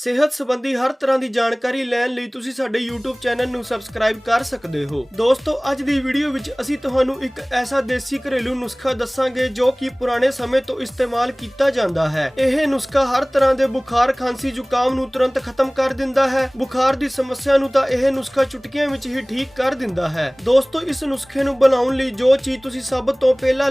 ਸਿਹਤ ਸੰਬੰਧੀ ਹਰ ਤਰ੍ਹਾਂ ਦੀ ਜਾਣਕਾਰੀ ਲੈਣ ਲਈ ਤੁਸੀਂ ਸਾਡੇ YouTube ਚੈਨਲ ਨੂੰ ਸਬਸਕ੍ਰਾਈਬ ਕਰ ਸਕਦੇ ਹੋ। ਦੋਸਤੋ, ਅੱਜ ਦੀ ਵੀਡੀਓ ਵਿੱਚ ਅਸੀਂ ਤੁਹਾਨੂੰ ਇੱਕ ਐਸਾ ਦੇਸੀ ਘਰੇਲੂ ਨੁਸਖਾ ਦੱਸਾਂਗੇ ਜੋ ਕਿ ਪੁਰਾਣੇ ਸਮੇਂ ਤੋਂ ਇਸਤੇਮਾਲ ਕੀਤਾ ਜਾਂਦਾ ਹੈ। ਇਹ ਨੁਸਖਾ ਹਰ ਤਰ੍ਹਾਂ ਦੇ ਬੁਖਾਰ, ਖਾਂਸੀ, ਜ਼ੁਕਾਮ ਨੂੰ ਤੁਰੰਤ ਖਤਮ ਕਰ ਦਿੰਦਾ ਹੈ। ਬੁਖਾਰ ਦੀ ਸਮੱਸਿਆ ਨੂੰ ਤਾਂ ਇਹ ਨੁਸਖਾ ਚੁਟਕੀਆਂ ਵਿੱਚ ਹੀ ਠੀਕ ਕਰ ਦਿੰਦਾ ਹੈ। ਦੋਸਤੋ, ਇਸ ਨੁਸਖੇ ਨੂੰ ਬਣਾਉਣ ਲਈ ਜੋ ਚੀਜ਼ ਤੁਸੀਂ ਸਭ ਤੋਂ ਪਹਿਲਾਂ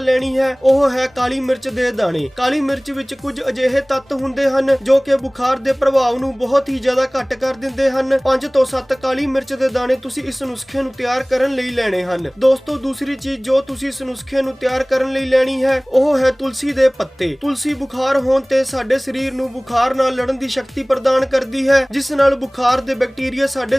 ਲੈਣੀ ਹੈ, ਉਹ ਹੈ ਕਾਲੀ ਮਿਰਚ ਦੇ ਦਾਣੇ। ਕਾਲੀ ਮਿਰਚ ਵਿੱਚ ਕੁਝ ਅਜਿਹੇ ਤੱਤ ਹੁੰਦੇ ਹਨ ਜੋ ਕਿ ਬੁਖਾਰ ਦੇ ਪ੍ਰਭਾਵ ਨੂੰ ਬਹੁਤ ਹੀ ਜ਼ਿਆਦਾ ਘੱਟ ਕਰ ਦਿੰਦੇ ਹਨ। 5 ਤੋਂ 7 ਕਾਲੀ ਮਿਰਚ ਦੇ ਦਾਣੇ ਤੁਸੀਂ ਇਸ ਨੁਸਖੇ ਨੂੰ ਤਿਆਰ ਕਰਨ ਲਈ ਲੈਣੇ ਹਨ। ਦੋਸਤੋ, ਦੂਸਰੀ ਚੀਜ਼ ਜੋ ਤੁਸੀਂ ਇਸ ਨੁਸਖੇ ਨੂੰ ਤਿਆਰ ਕਰਨ ਲਈ ਲੈਣੀ ਹੈ, ਉਹ ਹੈ ਤੁਲਸੀ ਦੇ ਪੱਤੇ। ਤੁਲਸੀ ਬੁਖਾਰ ਹੋਣ ਤੇ ਸਾਡੇ ਸਰੀਰ ਨੂੰ ਬੁਖਾਰ ਨਾਲ ਲੜਨ ਦੀ ਸ਼ਕਤੀ ਪ੍ਰਦਾਨ ਕਰਦੀ ਹੈ, ਜਿਸ ਨਾਲ ਬੁਖਾਰ ਦੇ ਬੈਕਟੀਰੀਆ ਸਾਡੇ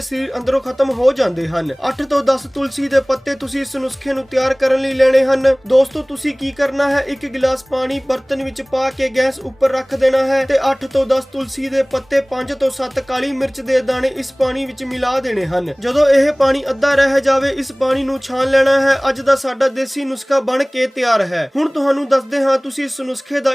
ਸਰੀਰ ਅੰਦਰੋਂ ਖਤਮ ਹੋ ਜਾਂਦੇ ਹਨ। 8 ਤੋਂ 10 ਤੁਲਸੀ ਦੇ ਪੱਤੇ ਤੁਸੀਂ ਇਸ ਨੁਸਖੇ ਨੂੰ ਤਿਆਰ ਕਰਨ ਲਈ ਲੈਣੇ ਹਨ। ਦੋਸਤੋ, ਤੁਸੀਂ ਕੀ ਕਰਨਾ ਹੈ? ਇੱਕ ਗਿਲਾਸ ਪਾਣੀ ਬਰਤਨ ਵਿੱਚ ਪਾ ਕੇ ਗੈਸ ਉੱਪਰ ਰੱਖ ਦੇਣਾ ਹੈ ਤੇ 8 ਤੋਂ 10 ਤੁਲਸੀ ਦੇ ਪੱਤੇ 5 ਤੋਂ 7 ਕਾਲੀ ਮਿਰਚ ਦੇ ਦਾਣੇ ਇਸ ਪਾਣੀ ਵਿੱਚ ਮਿਲਾ ਦੇਣੇ ਹਨ। ਜਦੋਂ ਇਹ ਪਾਣੀ ਅੱਧਾ ਰਹਿ ਜਾਵੇ, ਇਸ ਪਾਣੀ ਨੂੰ ਛਾਣ ਲੈਣਾ ਹੈ। ਅੱਜ ਦਾ ਸਾਡਾ ਦੇਸੀ ਨੁਸਖਾ ਬਣ ਕੇ ਤਿਆਰ ਹੈ। ਹੁਣ ਤੁਹਾਨੂੰ ਦੱਸਦੇ ਹਾਂ, ਤੁਸੀਂ ਇਸ ਨੁਸਖੇ ਦਾ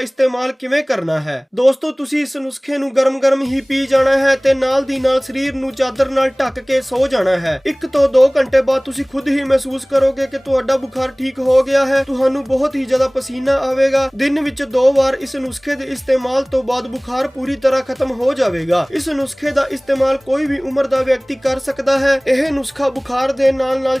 ਇਸਤੇਮਾਲ ਕਿਵੇਂ ਕਰਨਾ ਹੈ। ਦੋਸਤੋ, ਤੁਸੀਂ ਇਸ ਨੁਸਖੇ ਨੂੰ ਗਰਮ-ਗਰਮ ਹੀ ਪੀ ਜਾਣਾ ਹੈ ਤੇ ਨਾਲ ਦੀ ਨਾਲ ਸਰੀਰ ਨੂੰ ਚਾਦਰ ਨਾਲ ਢੱਕ ਕੇ ਸੋ ਜਾਣਾ ਹੈ। 1 ਤੋਂ 2 ਘੰਟੇ ਬਾਅਦ ਤੁਸੀਂ ਖੁਦ ਹੀ ਮਹਿਸੂਸ ਕਰੋਗੇ ਕਿ ਤੁਹਾਡਾ ਬੁਖਾਰ ਠੀਕ ਹੋ ਗਿਆ ਹੈ। ਤੁਹਾਨੂੰ ਬਹੁਤ ਹੀ ਜ਼ਿਆਦਾ ਪਸੀਨਾ ਆਵੇਗਾ। ਦਿਨ ਵਿੱਚ ਦੋ ਵਾਰ ਇਸ ਨੁਸਖੇ ਦੇ ਇਸਤੇਮਾਲ ਤੋਂ ਬਾਅਦ ਬੁਖਾਰ ਪੂਰੀ ਤਰ੍ਹਾਂ ਖਤਮ ਹੋ ਜਾਵੇ ਜਾਵੇਗਾ ਇਸ ਨੁਸਖੇ ਦਾ ਇਸਤੇਮਾਲ ਕੋਈ ਵੀ ਉਮਰ ਦਾ ਵਿਅਕਤੀ ਕਰ ਸਕਦਾ ਹੈ। ਇਹ ਨੁਸਖਾ ਬੁਖਾਰ ਦੇ ਨਾਲ ਨਾਲ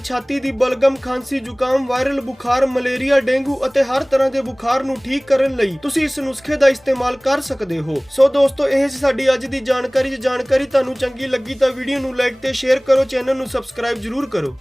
ਛਾਤੀ ਦੀ ਬਲਗਮ, ਖਾਂਸੀ ਜ਼ੁਕਾਮ, ਵਾਇਰਲ ਬੁਖਾਰ, ਮਲੇਰੀਆ, ਡੇਂਗੂ ਅਤੇ ਹਰ ਤਰ੍ਹਾਂ ਦੇ ਬੁਖਾਰ ਨੂੰ ਠੀਕ ਕਰਨ ਲਈ ਤੁਸੀਂ ਇਸ ਨੁਸਖੇ ਦਾ ਇਸਤੇਮਾਲ ਕਰ ਸਕਦੇ ਹੋ। ਸੋ ਦੋਸਤੋ, ਇਹ ਸੀ ਸਾਡੀ ਅੱਜ ਦੀ ਜਾਣਕਾਰੀ। ਜੇ ਜਾਣਕਾਰੀ ਤੁਹਾਨੂੰ ਚੰਗੀ ਲੱਗੀ ਤਾਂ ਵੀਡੀਓ ਨੂੰ ਲਾਈਕ ਤੇ ਸ਼ੇਅਰ ਕਰੋ ਚੈਨਲ ਨੂੰ ਸਬਸਕ੍ਰਾਈਬ ਜਰੂਰ ਕਰੋ।